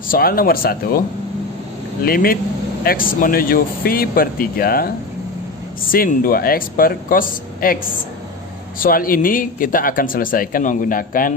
Soal nomor 1 Limit X menuju V per 3 Sin 2X per cos X. Soal ini kita akan selesaikan menggunakan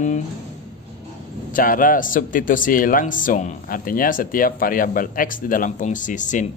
cara substitusi langsung. Artinya setiap variabel X di dalam fungsi sin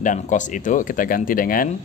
dan cos itu kita ganti dengan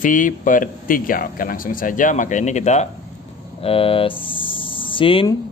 V per 3 Oke langsung saja. Maka ini kita uh, sin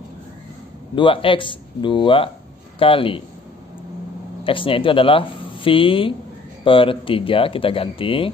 2X 2 kali. X nya itu adalah V per 3 kita ganti.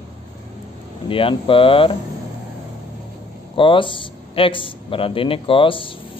Kemudian per cos X berarti ini cos V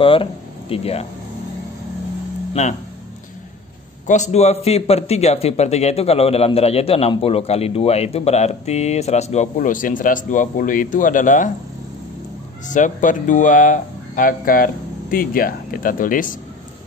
per 3 nah cos 2V per 3 V per 3 itu kalau dalam derajat itu 60 kali 2 itu berarti 120 sin 120 itu adalah seper 2 akar 3 kita tulis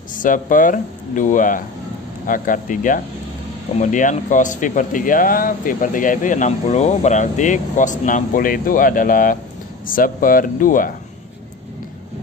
seper 2 akar 3 kemudian cos V per 3 V per 3 itu 60 berarti cos 60 itu adalah seper 2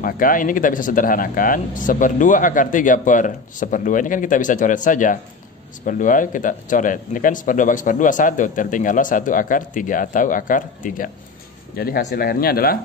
maka ini kita bisa sederhanakan Seperdua akar 3 per seperdua ini kan kita bisa coret saja. Seperdua kita coret. Ini kan seperdua bagi seperdua 1 Tertinggallah 1 akar 3 atau akar 3 Jadi hasil akhirnya adalah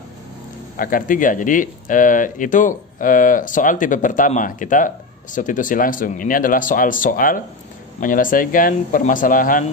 akar 3 Jadi eh, itu eh, soal tipe pertama Kita substitusi langsung Ini adalah soal-soal menyelesaikan permasalahan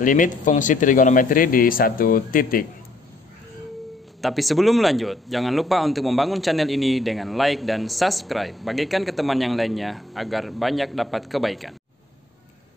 limit fungsi trigonometri di satu titik tapi sebelum lanjut, jangan lupa untuk membangun channel ini dengan like dan subscribe. Bagikan ke teman yang lainnya agar banyak dapat kebaikan.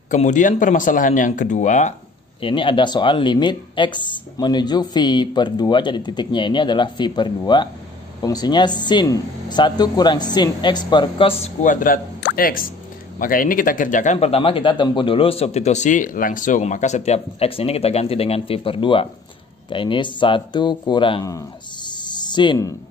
Kemudian permasalahan yang kedua, ini ada soal limit X menuju V per 2. Jadi titiknya ini adalah V per 2. Fungsinya sin 1 kurang sin X per cos kuadrat X. Maka ini kita kerjakan pertama kita tempuh dulu substitusi langsung. Maka setiap X ini kita ganti dengan V per 2. Nah, ini 1 kurang sin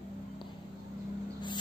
V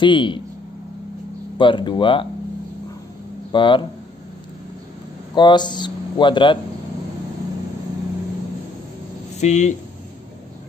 per 2 per cos kuadrat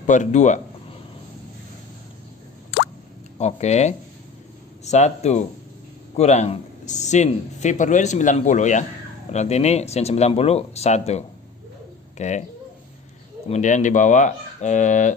Per 2 Oke. 1 kurang. Sin V per 2 ini 90 ya. Berarti ini sin 90 1 Oke. Kemudian di bawah eh,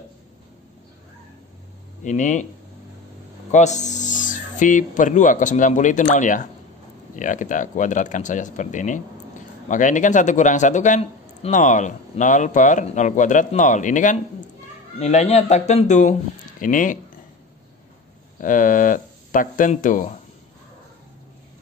ini cos V per 2 cos 90 itu 0 ya. Ya kita kuadratkan saja seperti ini. Maka ini kan satu kurang satu kan 0 0 per 0 kuadrat 0 ini kan nilainya tak tentu. Ini eh, tak tentu.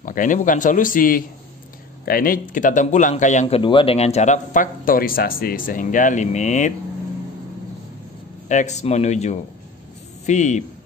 Maka ini bukan solusi. Nah, ini kita tempuh langkah yang kedua dengan cara faktorisasi sehingga limit x menuju v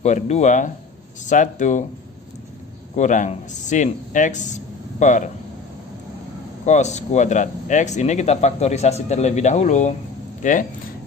per 2 1 kurang sin x per cos kuadrat x ini kita faktorisasi terlebih dahulu oke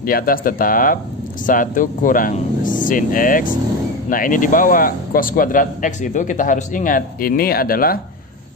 di atas tetap 1 kurang sin x nah ini di bawah cos kuadrat x itu kita harus ingat ini adalah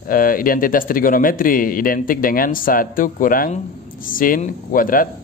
uh, identitas trigonometri identik dengan 1 kurang sin kuadrat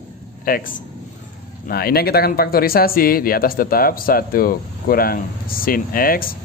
x. Nah, ini yang kita akan faktorisasi. Di atas tetap 1 kurang sin x.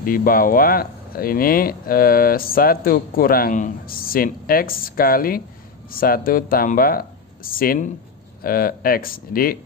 Di bawah ini eh, 1 kurang sin x kali 1 tambah sin uh, x. Jadi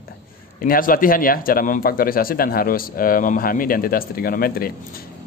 ini harus latihan ya cara memfaktorisasi dan harus uh, memahami identitas trigonometri.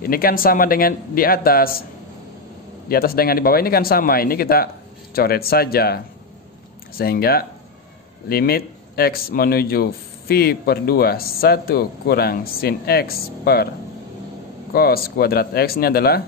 Ini kan sama dengan di atas di atas dengan di bawah ini kan sama ini kita coret saja sehingga limit x menuju v per 2 1 kurang sin x per cos kuadrat x ini adalah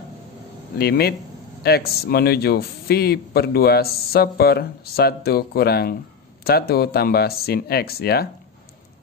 limit x menuju v per 2 seper 1 kurang 1 tambah sin x ya.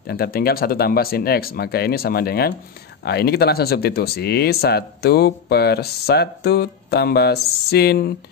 Dan tertinggal 1 tambah sin x. Maka ini sama dengan Nah, ini kita langsung substitusi. 1 per 1 tambah sin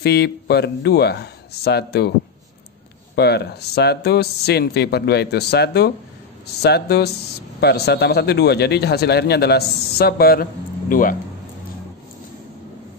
V per 2 1 per 1 sin V per 2 itu 1 1 per 1 tambah 1 2 jadi hasil akhirnya adalah 1 per 2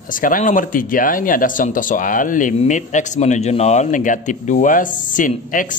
sekarang nomor 3 ini ada contoh soal. Limit x menuju 0 negatif 2 sin x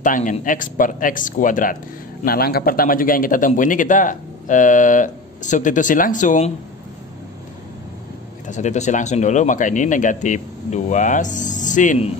tangen x per x kuadrat. Nah langkah pertama juga yang kita tempuh ini kita uh, substitusi langsung. Kita substitusi langsung dulu maka ini negatif 2 sin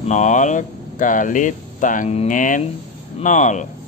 0 kali tangen 0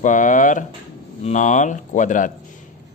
per 0 kuadrat.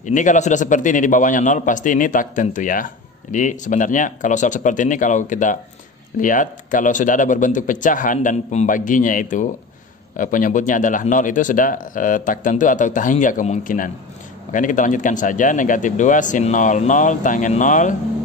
Ini kalau sudah seperti ini di bawahnya 0 pasti ini tak tentu ya. Jadi sebenarnya kalau soal seperti ini kalau kita lihat kalau sudah ada berbentuk pecahan dan pembaginya itu eh, penyebutnya adalah 0 itu sudah eh, tak tentu atau tak hingga kemungkinan. Maka ini kita lanjutkan saja negatif 2 sin 0 0 tangen 0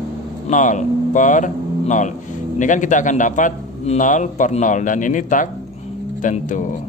0 per 0 ini kan kita akan dapat 0 per 0 dan ini tak tentu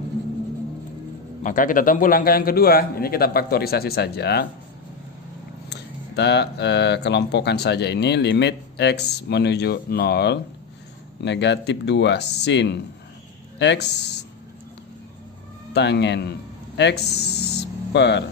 maka kita tempuh langkah yang kedua. Ini kita faktorisasi saja. Kita eh, kelompokkan saja ini. Limit x menuju 0 negatif 2 sin. X tangen x per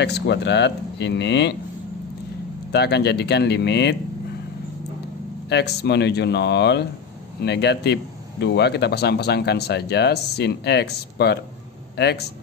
x kuadrat. Ini kita akan jadikan limit x menuju 0 negatif 2 kita pasang-pasangkan saja. Sin x per x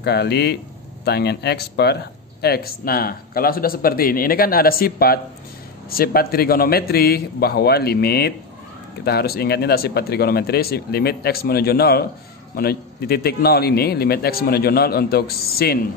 kali tangen x per x. Nah kalau sudah seperti ini ini kan ada sifat sifat trigonometri bahwa limit kita harus ingat ini ada sifat trigonometri limit x menuju 0 menuju, di titik 0 ini limit x menuju 0 untuk sin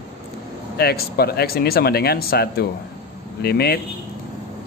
x per x ini sama dengan 1 limit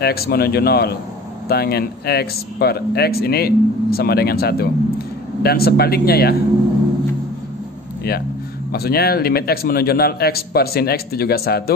x menuju 0 tangen x per x ini sama dengan 1 dan sebaliknya ya. Ya maksudnya limit x menuju 0 x per sin x itu juga 1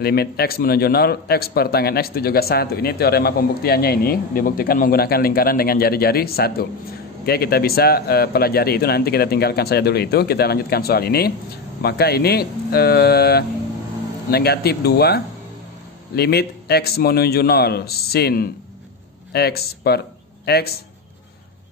limit x menuju 0 x per tangen x itu juga 1 ini teorema pembuktiannya ini dibuktikan menggunakan lingkaran dengan jari-jari 1 Oke, kita bisa uh, pelajari itu. Nanti kita tinggalkan saja dulu itu. Kita lanjutkan soal ini. Maka ini uh, negatif 2 limit x menuju 0 sin x per x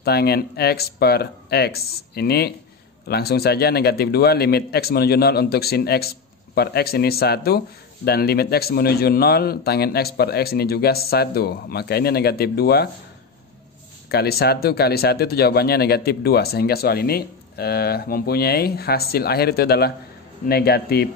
tangen x per x. Ini langsung saja negatif 2 limit x menuju 0 untuk sin x per x ini 1 dan limit x menuju 0 tangen x per x ini juga 1 maka ini negatif 2 kali 1 kali 1 itu jawabannya negatif 2 sehingga soal ini eh, mempunyai hasil akhir itu adalah negatif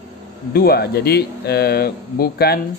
dua. Jadi eh, bukan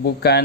bukan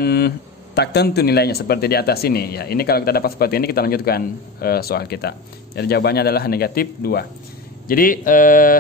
tak tentu nilainya seperti di atas ini. Ya ini kalau kita dapat seperti ini kita lanjutkan eh, soal kita. Jadi jawabannya adalah negatif dua. Jadi eh,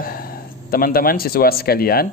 teman-teman siswa sekalian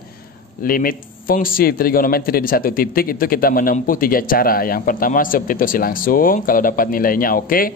limit fungsi trigonometri di satu titik itu kita menempuh tiga cara. Yang pertama substitusi langsung. Kalau dapat nilainya oke. Okay.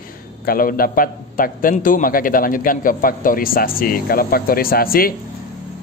kalau dapat tak tentu maka kita lanjutkan ke faktorisasi. Kalau faktorisasi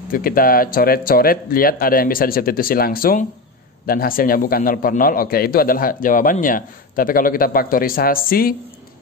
itu kita coret-coret lihat ada yang bisa disubstitusi langsung dan hasilnya bukan 0 per 0 oke itu adalah jawabannya tapi kalau kita faktorisasi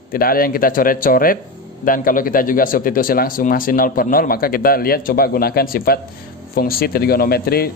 tidak ada yang kita coret-coret dan kalau kita juga substitusi langsung masih 0 per 0 maka kita lihat coba gunakan sifat fungsi trigonometri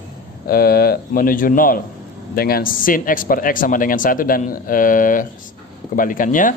e, menuju 0 dengan sin x per x sama dengan 1 dan e, kebalikannya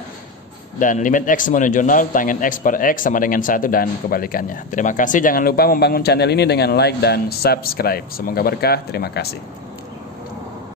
dan limit X menuju 0 tangen X per X sama dengan 1 dan kebalikannya. Terima kasih, jangan lupa membangun channel ini dengan like dan subscribe. Semoga berkah, terima kasih.